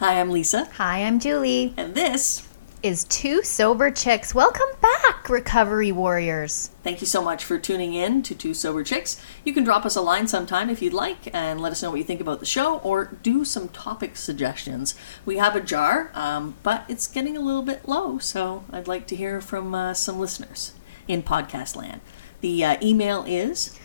Hi, I'm Lisa, Hi, I'm Julie. and this, Is Two Sober Chicks. Welcome back, Recovery Warriors. thank you so much for tuning in to Two Sober Chicks. You can drop us a line sometime if you'd like and let us know what you think about the show or do some topic suggestions. We have a jar, um, but it's getting a little bit low, so I'd like to hear from uh, some listeners in podcast land. The uh, email is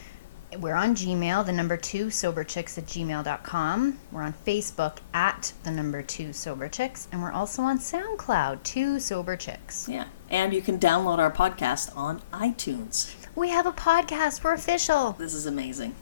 We're on Gmail, the number two sober chicks at gmail.com. We're on Facebook at the number two sober chicks. And we're also on SoundCloud, two sober chicks. yeah, and you can download our podcast on iTunes. We have a podcast. We're official. This is amazing.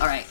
All right,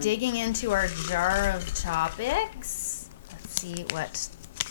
Digging into our jar of topics. Let's see what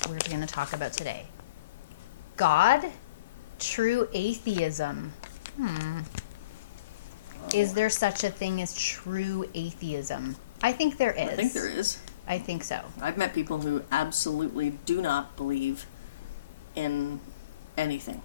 we're going to talk about today. God, true atheism. Hmm. Is there such a thing as true atheism? I think there is. I think there is. I think so. I've met people who absolutely do not believe in anything.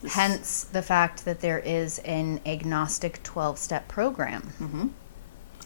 This- Hence the fact that there is an agnostic 12 step program, Mhm.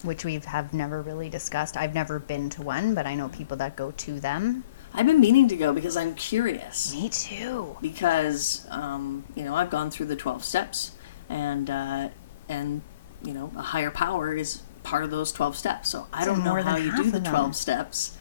which we have never really discussed. I've never been to one, but I know people that go to them. I've been meaning to go because I'm curious. Me too. Because um, you know I've gone through the twelve steps, and uh, and you know a higher power is part of those twelve steps. So I It's don't know how you do the them. twelve steps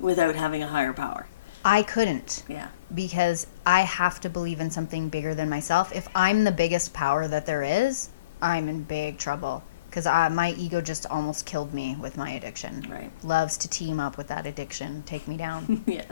without having a higher power. I couldn't. Yeah. because I have to believe in something bigger than myself. If I'm the biggest power that there is, I'm in big trouble because my ego just almost killed me with my addiction. Right. Loves to team up with that addiction, take me down. yeah.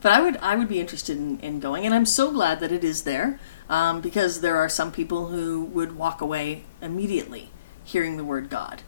But I would I would be interested in, in going, and I'm so glad that it is there, um, because there are some people who would walk away immediately hearing the word God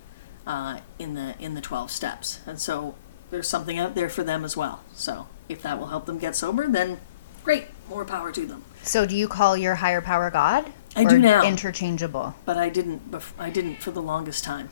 uh, in the in the twelve steps, and so there's something out there for them as well. So if that will help them get sober, then great, more power to them. so, do you call your higher power God? I do now. Interchangeable. But I didn't bef- I didn't for the longest time.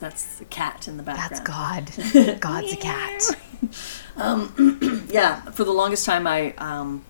That's the cat in the background. That's God. God's a cat. yeah, for the longest time, I um,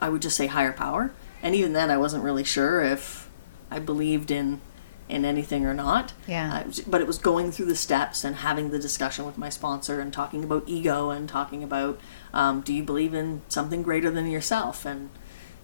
I would just say higher power, and even then, I wasn't really sure if I believed in in anything or not. Yeah. Uh, but it was going through the steps and having the discussion with my sponsor and talking about ego and talking about um, do you believe in something greater than yourself? And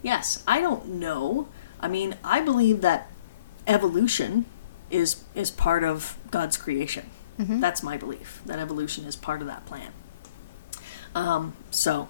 yes, I don't know. I mean, I believe that evolution is is part of God's creation. That's my belief that evolution is part of that plan. Um, so,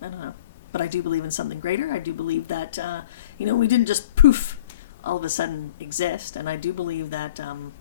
I don't know. But I do believe in something greater. I do believe that, uh, you know, we didn't just poof all of a sudden exist. And I do believe that um,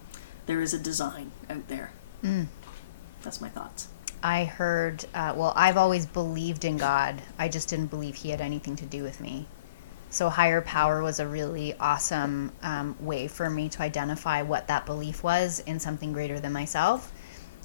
there is a design out there. Mm. That's my thoughts. I heard, uh, well, I've always believed in God. I just didn't believe He had anything to do with me. So, higher power was a really awesome um, way for me to identify what that belief was in something greater than myself.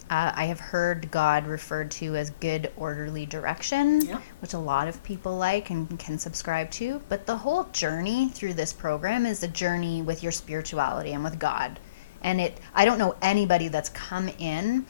Uh, I have heard God referred to as good, orderly direction, Yeah. which a lot of people like and can subscribe to. But the whole journey through this program is a journey with your spirituality and with God. And it, I don't know anybody that's come in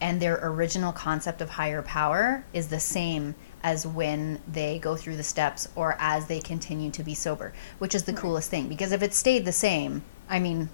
and their original concept of higher power is the same as when they go through the steps or as they continue to be sober, which is the coolest thing. Because if it stayed the same, I mean,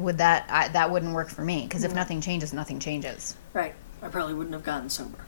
would that I, that wouldn't work for me? Because if nothing changes, nothing changes. Right. I probably wouldn't have gotten sober.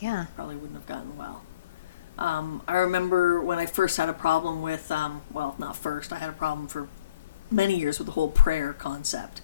Yeah. Probably wouldn't have gotten well. Um, I remember when I first had a problem with, um, well, not first, I had a problem for many years with the whole prayer concept.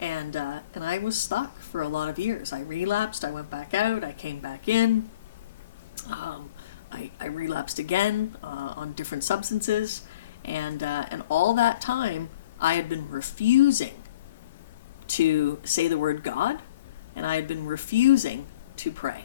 And, uh, and I was stuck for a lot of years. I relapsed, I went back out, I came back in. Um, I, I relapsed again uh, on different substances. And, uh, and all that time, I had been refusing to say the word God, and I had been refusing to pray.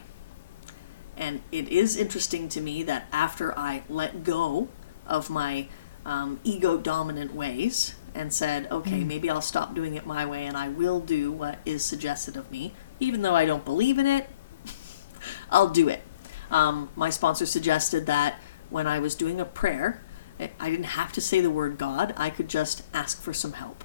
And it is interesting to me that after I let go of my um, ego dominant ways and said, okay, maybe I'll stop doing it my way and I will do what is suggested of me, even though I don't believe in it, I'll do it. Um, my sponsor suggested that when I was doing a prayer, I- I didn't have to say the word God, I could just ask for some help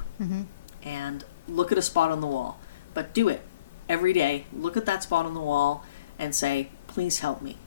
and look at a spot on the wall. But do it every day. Look at that spot on the wall and say, please help me.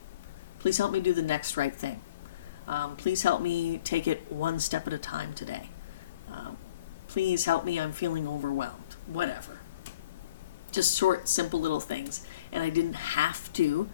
Please help me do the next right thing. Um, please help me take it one step at a time today. Um, please help me, I'm feeling overwhelmed. Whatever. Just short, simple little things. and I didn't have to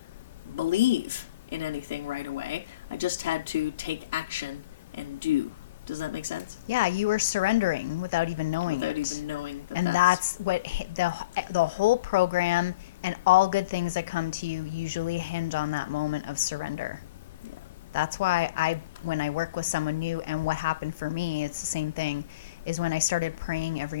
believe in anything right away. I just had to take action and do. Does that make sense? Yeah, you were surrendering without even knowing Without it. even knowing that and that's, what the the whole program and all good things that come to you usually hinge on that moment of surrender. Yeah. That's why I when I work with someone new and what happened for me, it's the same thing is when I started praying every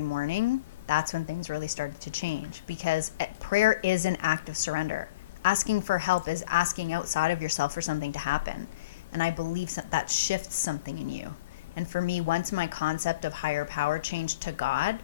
morning, that's when things really started to change because uh, prayer is an act of surrender. Asking for help is asking outside of yourself for something to happen. And I believe that shifts something in you. And for me, once my concept of higher power changed to God,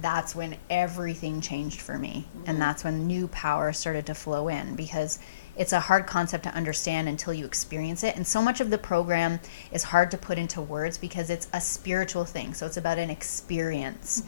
that's when everything changed for me. And that's when new power started to flow in because it's a hard concept to understand until you experience it. And so much of the program is hard to put into words because it's a spiritual thing. So it's about an experience.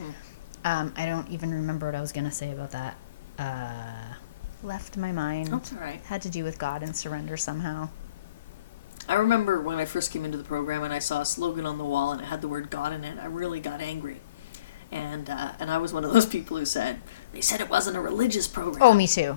Um, I don't even remember what I was going to say about that. Uh, left my mind. That's all right. Had to do with God and surrender somehow. I remember when I first came into the program and I saw a slogan on the wall and it had the word God in it. I really got angry, and uh, and I was one of those people who said they said it wasn't a religious program. Oh, me too.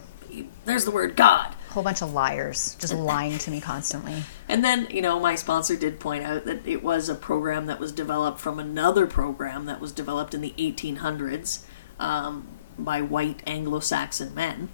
There's the word God. A whole bunch of liars just lying to me constantly. And then, you know, my sponsor did point out that it was a program that was developed from another program that was developed in the 1800s um, by white Anglo Saxon men,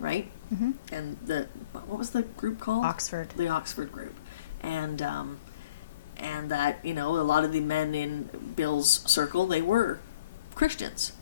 right? Mm-hmm. And the, what was the group called? Oxford. The Oxford group. And, um, and that, you know, a lot of the men in Bill's circle, they were Christians.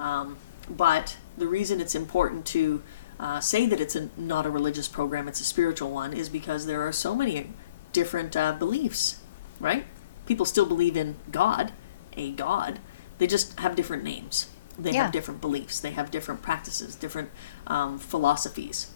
Um, but the reason it's important to uh, say that it's a, not a religious program, it's a spiritual one, is because there are so many different uh, beliefs, right? People still believe in God, a God. They just have different names. They Yeah. have different beliefs. They have different practices, different um, philosophies.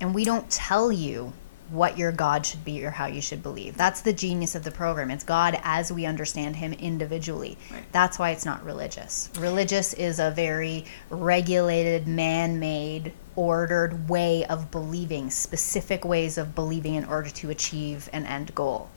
And we don't tell you what your God should be or how you should believe. That's the genius of the program. It's God as we understand Him individually. Right. That's why it's not religious. Religious is a very regulated, man made, ordered way of believing, specific ways of believing in order to achieve an end goal.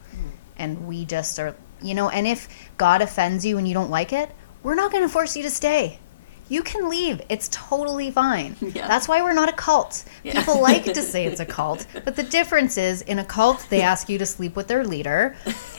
And we just are, you know, and if God offends you and you don't like it, we're not going to force you to stay. You can leave. It's totally fine. Yeah. That's why we're not a cult. Yeah. People like to say it's a cult, but the difference is in a cult, they ask you to sleep with their leader,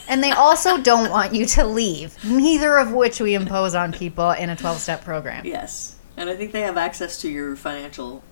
and they also don't want you to leave, neither of which we impose on people in a 12 step program. Yes. And I think they have access to your financial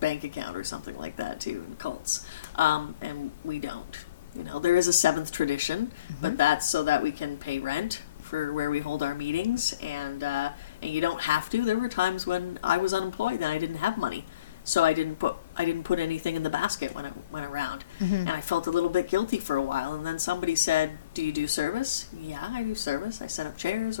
bank account or something like that too in cults. Um, and we don't. You know, there is a seventh tradition, but that's so that we can pay rent for where we hold our meetings and uh, and you don't have to. There were times when I was unemployed and I didn't have money. So I didn't put I didn't put anything in the basket when I went around, mm-hmm. and I felt a little bit guilty for a while. And then somebody said, "Do you do service?" Yeah, I do service. I set up chairs,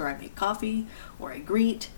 or I make coffee, or I greet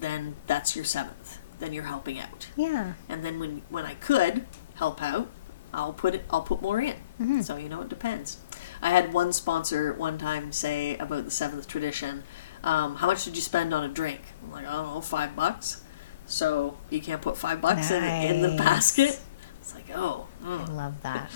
then that's your seventh. Then you're helping out. Yeah. And then when when I could help out, I'll put it. I'll put more in. Mm-hmm. So you know it depends. I had one sponsor one time say about the seventh tradition. Um, how much did you spend on a drink? I'm like, I don't know, five bucks. So you can't put five bucks in, in the basket. It's like, oh, mm. I love that.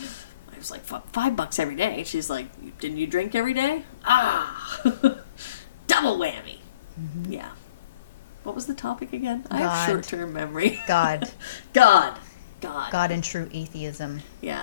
I was like, "Fi- five bucks every day. She's like, didn't you drink every day? Ah, double whammy. Yeah. What was the topic again? I have short term memory. God. God. God. God and true atheism. Yeah.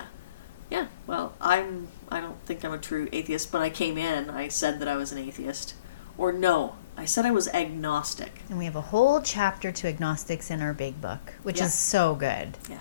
Yeah. Well, I'm. I don't think I'm a true atheist. When I came in, I said that I was an atheist, or no, I said I was agnostic. And we have a whole chapter to agnostics in our big book, which Yeah. is so good. Yeah.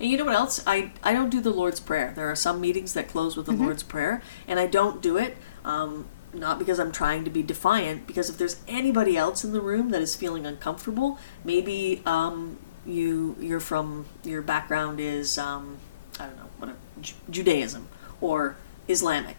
And you know what else? I, I don't do the Lord's Prayer. There are some meetings that close with the Lord's Prayer, and I don't do it um, not because I'm trying to be defiant, because if there's anybody else in the room that is feeling uncomfortable, maybe um, you you're from your background is um, I don't know what Ju- Judaism or Islamic,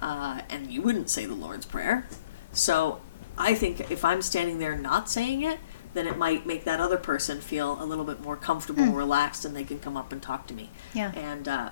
uh, and you wouldn't say the Lord's Prayer. So I think if I'm standing there not saying it, then it might make that other person feel a little bit more comfortable, relaxed, and they can come up and talk to me. Yeah. And uh,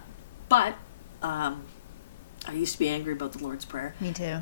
but um, I used to be angry about the Lord's Prayer. Me too.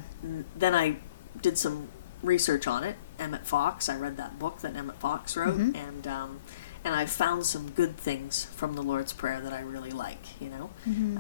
Then I did some research on it. Emmett Fox. I read that book that Emmett Fox wrote, and um, and I found some good things from the Lord's Prayer that I really like. You know,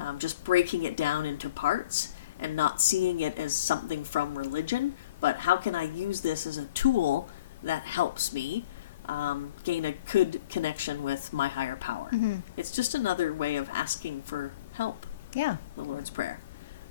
um, just breaking it down into parts and not seeing it as something from religion, but how can I use this as a tool that helps me um, gain a good connection with my higher power. Mhm. It's just another way of asking for help, Yeah. the Lord's Prayer.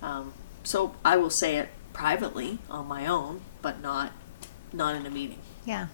Um, so I will say it privately on my own, but not not in a meeting. Yeah.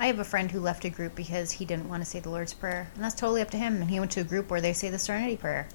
I have a friend who left a group because he didn't want to say the Lord's Prayer. And that's totally up to him. And he went to a group where they say the Serenity Prayer.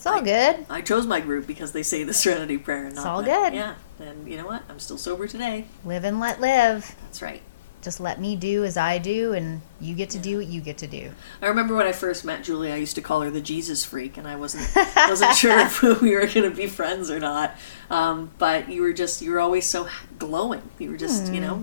It's all I- good. I chose my group because they say the Serenity Prayer. and It's all my- good. Yeah, and you know what? I'm still sober today. Live and let live. That's right. Just let me do as I do, and you get to do what you get to do. I remember when I first met Julie, I used to call her the Jesus freak, and I wasn't wasn't sure if we were going to be friends or not. Um, but you were just you were always so glowing. You were just you know,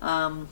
um,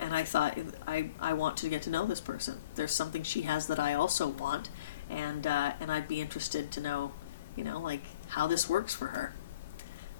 and I thought I I want to get to know this person. There's something she has that I also want, and uh, and I'd be interested to know, you know, like how this works for her.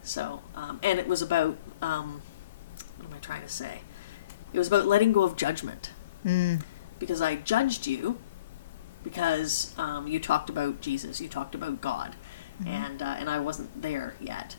So um, and it was about um, what am I trying to say? It was about letting go of judgment Mm. because I judged you because um, you talked about Jesus, you talked about God, and uh, and I wasn't there yet,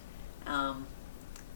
um,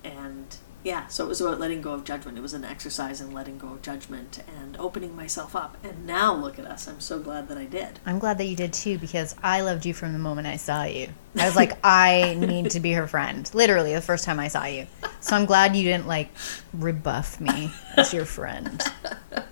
and yeah, so it was about letting go of judgment. It was an exercise in letting go of judgment and opening myself up. And now look at us. I'm so glad that I did. I'm glad that you did too because I loved you from the moment I saw you. I was like, I need to be her friend. Literally, the first time I saw you. So I'm glad you didn't like rebuff me as your friend.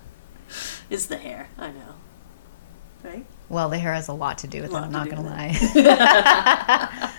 It's the hair, I know, right? Well, the hair has a lot to do with it. I'm not going to lie.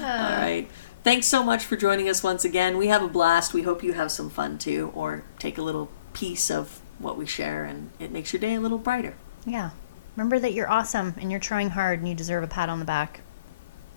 All right. Thanks so much for joining us once again. We have a blast. We hope you have some fun too, or take a little piece of what we share, and it makes your day a little brighter. yeah. Remember that you're awesome and you're trying hard and you deserve a pat on the back.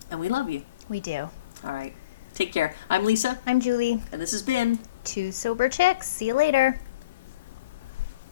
And we love you. We do. All right. Take care. I'm Lisa, I'm Julie. and this has been. Two sober chicks. See you later.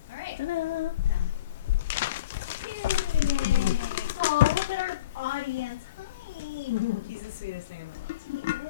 All right. Ta-da. Oh, look at our audience. Hi. He's the sweetest thing